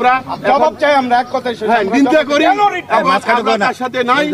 আমরা জবাব চাই আমরা এক কথায় হ্যাঁ নিন্দা করি। এবং আমরা তার সাথে নাই।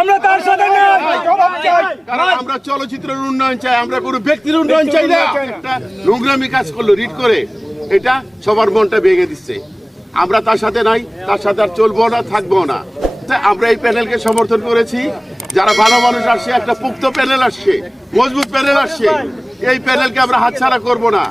আমরা তার সাথে নেই। জবাব চাই। কারণ আমরা চলচ্চিত্রের উন্নয়ন চাই আমরা কোনো ব্যক্তির উন্নয়ন চাই না। উন্নয়ন চাই না। একটা নোংরামি কাজ করল রিড করে। এটা সবার মনটা ভেঙে দিচ্ছে। আমরা তার সাথে নাই তার সাথে আর চলবো না থাকব না। আমরা এই প্যানেলকে সমর্থন করেছি। যারা ভালো মানুষ আসছে একটা পুক্ত প্যানেল আসছে মজবুত প্যানেল আসছে। এই প্যানেলকে আমরা হাতছাড়া করব না।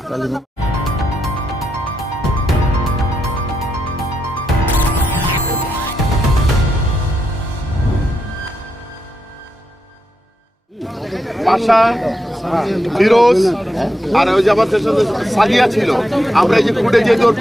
পাশা ফিরোজ আর ওই সাথে সাদিয়া ছিল। আমরা এই যে ফুটে যে দৌড়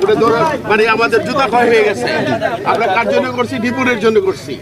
ফুটে দৌড় মানে আমাদের জুতা ক্ষয় হয়ে গেছে। আমরা কার জন্য করছি? জন্য করছি।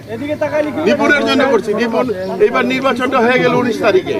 জন্য করছি। এইবার নির্বাচনটা হয়ে গেল উনিশ তারিখে।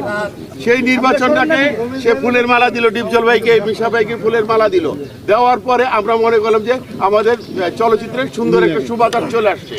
সেই নির্বাচনটাকে সে ফুলের মালা দিল ডিপজল ভাইকে মিশা ভাইকে ফুলের মালা দিল। দেওয়ার পরে আমরা মনে করলাম যে আমাদের আহ, চলচ্চিত্রে সুন্দর একটা সুবাতার চলে আসছে।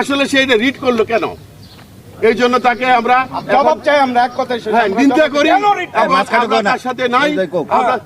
আসলে সে এটা রিড করল কেন? এই জন্য তাকে আমরা জবাব চাই আমরা এক কথায়। হ্যাঁ নিন্দা করি। আমরা তার সাথে নাই।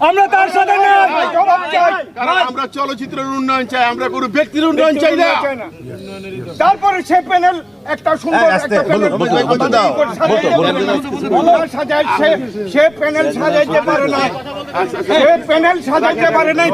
আমরা তার সাথে নেই। জবাব চাই। কারণ আমরা চলচ্চিত্রের উন্নয়ন চাই আমরা কোনো ব্যক্তির উন্নয়ন চাই না। তারপরে সে প্যানেল একটা সুন্দর একটা প্যানেল সাজায় সে সে প্যানেল সাজাইতে পারে না। সে প্যানেল সাজাইতে পারে নাই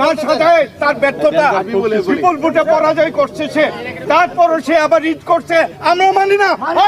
না সাজায় তার ব্যর্থতা বিপুল ভোটে পরাজয় করছে সে তারপরও সে আবার রিট করছে আমরা মানি না মানে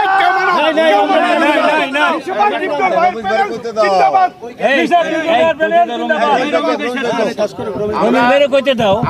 মানে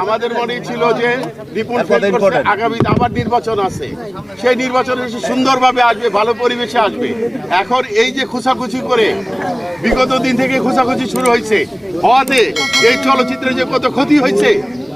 আমাদের মনে ছিল যে বিপুল আগামী আবার নির্বাচন আছে সেই নির্বাচন এসে সুন্দরভাবে আসবে ভালো পরিবেশে আসবে এখন এই যে খুচাখুচি করে বিগত দিন থেকে খুচাখুচি শুরু হয়েছে। হওয়াতে এই চলচ্চিত্রে যে কত ক্ষতি হয়েছে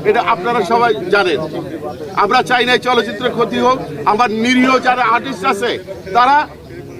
এটা আপনারা সবাই জানেন। আমরা চাই না এই চলচ্চিত্রের ক্ষতি হোক। আমার নিরীহ যারা আর্টিস্ট আছে তারা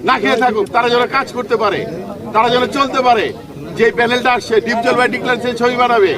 না খেয়ে থাকুক তারা যেন কাজ করতে পারে তারা যেন চলতে পারে। যে প্যানেলটা আসছে ডিপজল বাই ডিক্লার সেই ছবি বানাবে।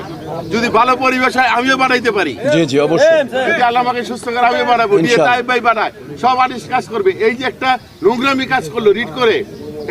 যদি ভালো পরিবেশ হয় আমিও বানাইতে পারি। জি জি অবশ্যই। যদি আল্লাহ আমাকে সুস্থ করে আমিও বানাবো। দিয়ে তাই ভাই বানায়। সব আর্টিস্ট কাজ করবে। এই যে একটা নোংরামি কাজ করল রিড করে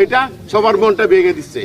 এটা সবার মনটা ভেঙে দিচ্ছে।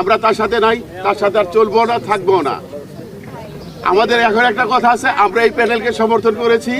আমরা তার সাথে নাই তার সাথে আর চলবো না থাকব না। আমাদের এখন একটা কথা আছে আমরা এই প্যানেলকে সমর্থন করেছি।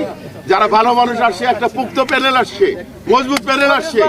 যারা ভালো মানুষ আসছে একটা পুক্ত প্যানেল আসছে মজবুত প্যানেল আসছে।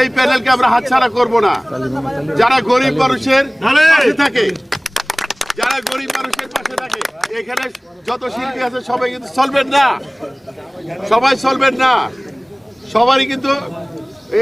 এই প্যানেলকে আমরা হাতছাড়া করব না। যারা গরিব মানুষের পাশে থাকে যারা গরিব মানুষের পাশে থাকে এখানে যত শিল্পী আছে সবাই কিন্তু চলবেন না। সবাই চলবেন না। সবারই কিন্তু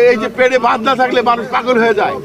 এই যে পেটে ভাত না থাকলে মানুষ পাগল হয়ে যায়।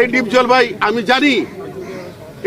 এই ডিপ জল ভাই, আমি জানি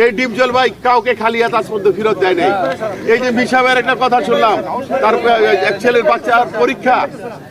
এই ডিপ জল ভাই কাউকে খালি হাত আজ পর্যন্ত ফেরত দেয় নাই। এই যে মিশাবের একটা কথা শুনলাম, তার, এক ছেলের বাচ্চার পরীক্ষা,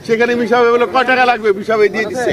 সেখানে মিশাবে বলে কয় টাকা লাগবে? মিশাবে দিয়ে দিচ্ছে।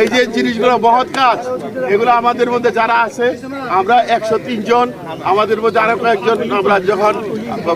এই যে জিনিসগুলো মহৎ কাজ, এগুলো আমাদের মধ্যে যারা আছে, আমরা একশো জন, আমাদের মধ্যে আরও কয়েকজন আমরা যখন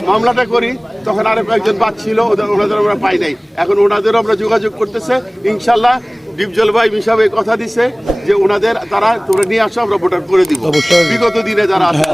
মামলাটা করি, তখন আরও কয়েকজন বাদ ছিল, ওদের ওনাদের আমরা পাই নাই। এখন ওনাদেরও আমরা যোগাযোগ করতেছে, ইনশাল্লাহ দীপজল ভাই মিশাবে কথা দিছে যে ওনাদের তারা তোমরা নিয়ে আসো আমরা ভোটার করে দিব। বিগত দিনে যারা আছে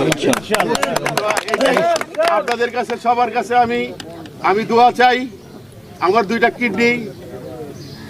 এই যে আপনাদের কাছে সবার কাছে আমি আমি দোয়া চাই। আমার দুইটা কিডনি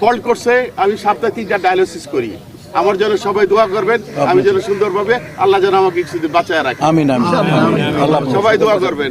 ফল্ট করছে আমি সপ্তাহে তিনটা ডায়ালিসিস করি। আমার জন্য সবাই দোয়া করবেন আমি যেন সুন্দরভাবে আল্লাহ যেন আমাকে কিছুদিন বাঁচায় রাখে আমিন আমিন। সবাই দোয়া করবেন।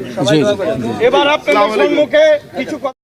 এবার আপনাদের সম্মুখে কিছু কথা